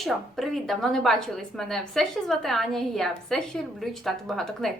що, привіт, давно не бачились мене. Все ще звати Аня, і я все ще люблю читати багато книг.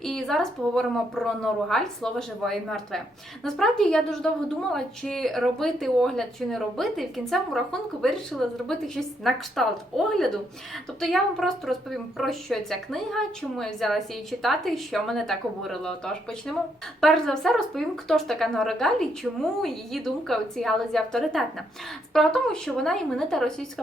І зараз поговоримо про Нору Галь, слово живе і мертве. Насправді я дуже довго думала, чи робити огляд, чи не робити, і в кінцевому рахунку вирішила зробити щось на кшталт огляду. Тобто я вам просто розповім про що ця книга, чому я взялася її читати, що мене так обурило. Тож почнемо. Перш за все розповім, хто ж така Нора Галь і чому її думка у цій галузі авторитетна. Справа в тому, що вона іменита російська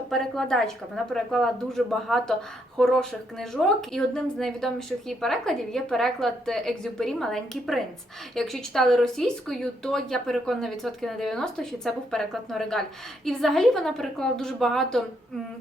перекладачка. Вона переклала дуже багато хороших книжок, і одним з найвідоміших її перекладів є переклад Екзюпері Маленький принц. Якщо читали російською, то я переконана відсотків на 90, що це був переклад Норегаль. І взагалі вона переклала дуже багато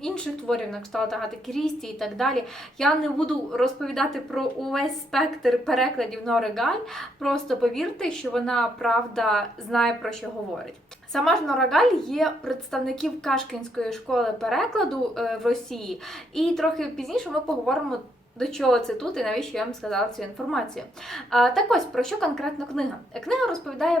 інших творів, на кшталт Агати Крісті і так далі. Я не буду розповідати про увесь спектр перекладів Норегаль. Просто повірте, що вона правда знає про що говорить. Сама ж Норагаль є представників Кашкінської школи перекладу е, в Росії, і трохи пізніше ми поговоримо. До чого це тут і навіщо я вам сказала цю інформацію? А, так ось про що конкретно книга? Книга розповідає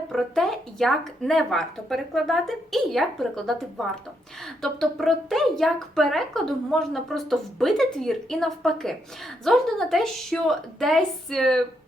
про те, як не варто перекладати і як перекладати варто. Тобто про те, як перекладом можна просто вбити твір і навпаки. З огляду на те, що десь.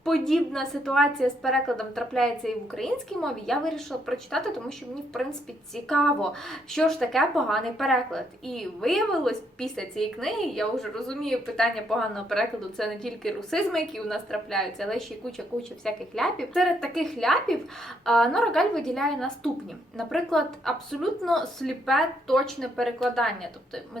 Подібна ситуація з перекладом трапляється і в українській мові. Я вирішила прочитати, тому що мені в принципі цікаво, що ж таке поганий переклад. І виявилось після цієї книги, я вже розумію, питання поганого перекладу це не тільки русизми, які у нас трапляються, але ще й куча-куча всяких ляпів. Серед таких ляпів а, Нора Галь виділяє наступні: наприклад, абсолютно сліпе точне перекладання. Тобто, ми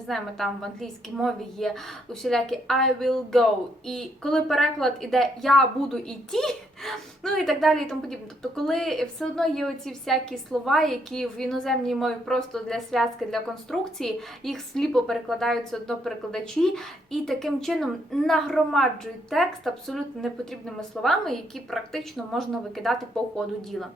знаємо, там в англійській мові є усілякі I will go. І коли переклад іде Я буду іти, ну і так далі, і тому подібне. Тобто, коли все одно є оці всякі слова, які в іноземній мові просто для зв'язки, для конструкції, їх сліпо перекладають все одно перекладачі, і таким чином нагромаджують текст абсолютно непотрібними словами, які практично можна викидати по ходу діла.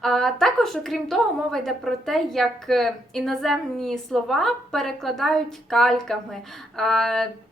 А також, окрім того, мова йде про те, як е, іноземні слова перекладають кальками.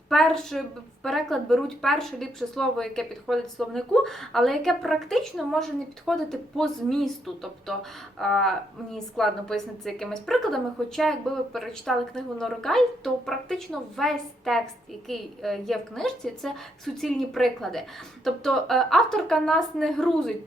Перше в переклад беруть перше ліпше слово, яке підходить словнику, але яке практично може не підходити по змісту. Тобто а, мені складно пояснити це якимись прикладами. Хоча, якби ви перечитали книгу Норогаль, то практично весь текст, який е, є в книжці, це суцільні приклади. Тобто е, авторка нас не грузить.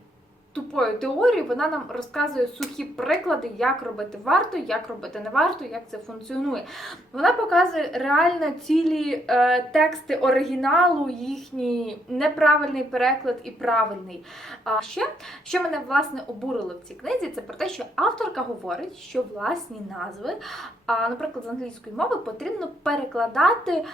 Тупою теорією вона нам розказує сухі приклади, як робити варто, як робити не варто, як це функціонує. Вона показує реально цілі е, тексти оригіналу, їхній неправильний переклад і правильний. А ще, що мене власне обурило в цій книзі, це про те, що авторка говорить, що власні назви, а, наприклад, з англійської мови потрібно перекладати,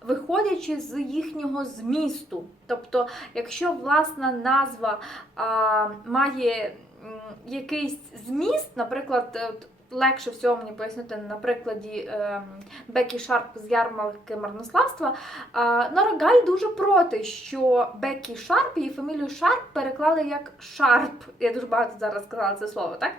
виходячи з їхнього змісту. Тобто, якщо власна назва а, має м, якийсь зміст, наприклад, е, легше всього мені пояснити на прикладі ем, Бекі Шарп з ярмарки марнославства. А, Нора Галь дуже проти, що Бекі Шарп, її фамілію Шарп переклали як Шарп. Я дуже багато зараз сказала це слово, так?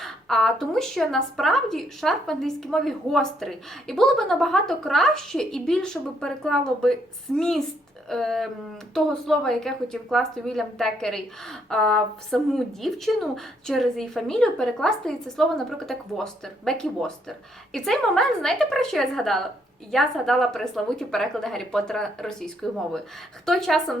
А тому що насправді шарп в англійській мові гострий. І було б набагато краще і більше би переклало би зміст. Ем, Того слова, яке хотів класти Вільям Текерей а, в саму дівчину через її фамілію, перекласти це слово, наприклад, як Востер, Бекі Востер. І цей момент, знаєте про що я згадала? Я згадала преславуті переклади Гаррі Поттера російською мовою. Хто часом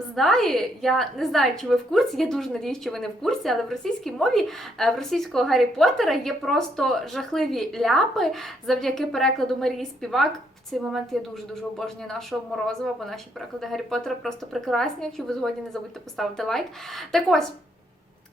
знає, я не знаю, чи ви в курсі, я дуже надіюсь, що ви не в курсі, але в російській мові е, в російського Гаррі Поттера є просто жахливі ляпи завдяки перекладу Марії Співак. В цей момент я дуже дуже обожнюю нашого Морозова, бо наші переклади Гаррі Поттера просто прекрасні. Якщо ви згодні, не забудьте поставити лайк. Так ось.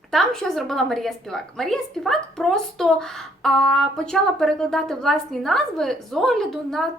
Там що зробила Марія Співак? Марія Співак просто а, почала перекладати власні назви з огляду на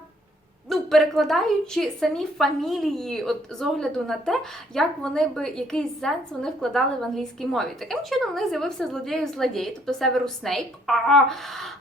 ну, перекладаючи самі фамілії, от з огляду на те, як вони би якийсь сенс вони вкладали в англійській мові. Таким чином, в них з'явився злодію злодій, тобто Северус Снейп. А,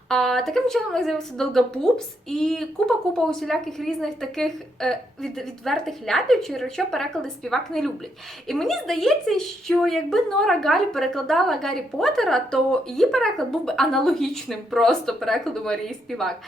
а, таким чином, в них з'явився Долгопупс і купа-купа усіляких різних таких е, від, відвертих ляпів, через що переклади співак не люблять. І мені здається, що якби Нора Галь перекладала Гаррі Поттера, то її переклад був би аналогічним просто перекладу Марії Співак.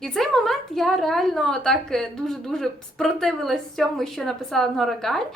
І цей момент я реально так е, дуже-дуже спротивилась цьому, що написала Нора Галь,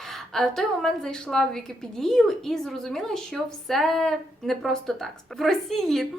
в той момент зайшла в Вікіпедію і зрозуміла, що все не просто так. В Росії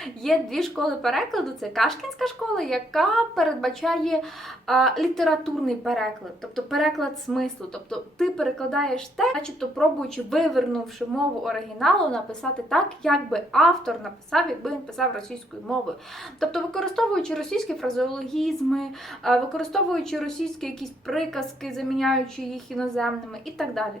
є дві школи перекладу: це Кашкінська школа, яка передбачає а, літературний переклад, тобто переклад смислу. Тобто ти перекладаєш те, начебто пробуючи, вивернувши мову оригіналу, написати так, як би автор написав, якби він писав російською мовою. Тобто, використовуючи російські фразеологізми, а, використовуючи російські якісь приказки, заміняючи їх іноземними і так далі.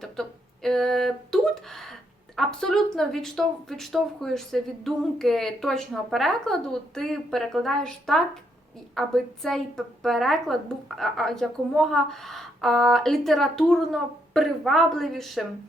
Тобто е, тут. Абсолютно відштовх, відштовхуєшся від думки точного перекладу, ти перекладаєш так, аби цей переклад був якомога літературно привабливішим,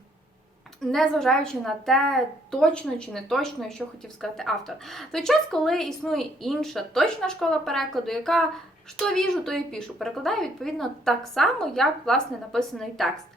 незважаючи на те, точно чи не точно, що хотів сказати автор. Той час, коли існує інша точна школа перекладу, яка що віжу, то і пишу. Перекладає відповідно так само, як власне написаний текст.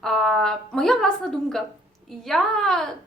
А, моя власна думка. Я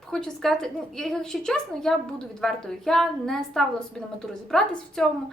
хочу сказати, ну, якщо чесно, я буду відвертою. Я не ставила собі на мету розібратись в цьому,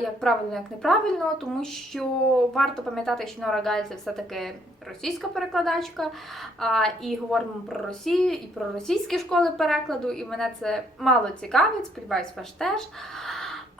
як правильно, як неправильно, тому що варто пам'ятати, що Нора Галь це все-таки російська перекладачка, і говоримо про Росію і про російські школи перекладу, і мене це мало цікавить, сподіваюсь, ваш теж.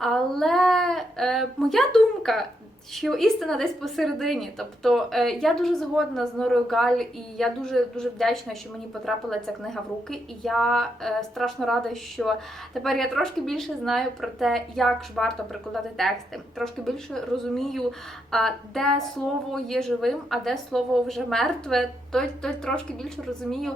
Але е, моя думка, що істина десь посередині. Тобто е, я дуже згодна з Норою Галь, і я дуже дуже вдячна, що мені потрапила ця книга в руки. І я е, страшно рада, що тепер я трошки більше знаю про те, як ж варто прикладати тексти. Трошки більше розумію, а, де слово є живим, а де слово вже мертве. Той, той трошки більше розумію,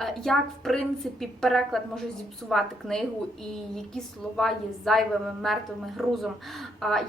е, як в принципі переклад може зіпсувати книгу, і які слова є зайвими, мертвими грузом.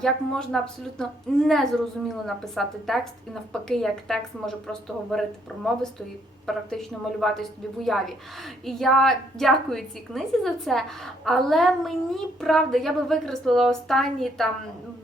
Як можна абсолютно незрозуміло написати текст, і навпаки, як текст може просто говорити промовисто і практично малюватись тобі в уяві. І я дякую цій книзі за це. Але мені правда, я би викреслила останні там,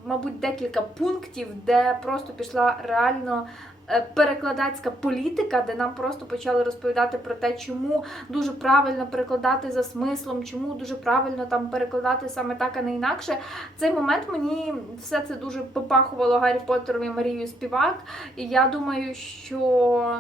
мабуть, декілька пунктів, де просто пішла реально. Е, Перекладацька політика, де нам просто почали розповідати про те, чому дуже правильно перекладати за смислом, чому дуже правильно там перекладати саме так, а не інакше. Цей момент мені все це дуже попахувало Гаррі Поттером і Марією Співак. І я думаю, що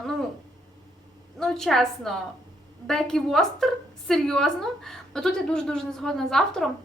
ну, ну чесно, Бекі Востер, серйозно. Ну тут я дуже-дуже не згодна з автором.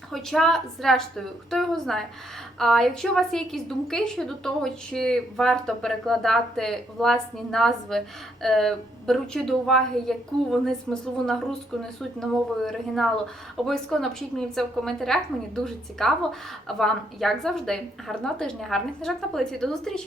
Хоча, зрештою, хто його знає. А якщо у вас є якісь думки щодо того, чи варто перекладати власні назви, е, беручи до уваги, яку вони смислову нагрузку несуть на мовою оригіналу, обов'язково напишіть мені це в коментарях. Мені дуже цікаво. Вам, як завжди, гарного тижня, гарних книжок на полиці. До зустрічі!